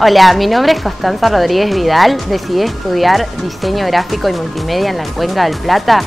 Hola, mi nombre es Constanza Rodríguez Vidal. Decidí estudiar diseño gráfico y multimedia en la Cuenca del Plata.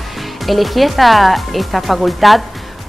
Elegí esta, esta facultad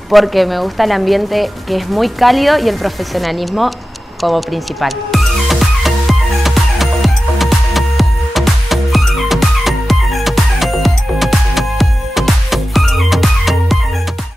porque me gusta el ambiente que es muy cálido y el profesionalismo como principal.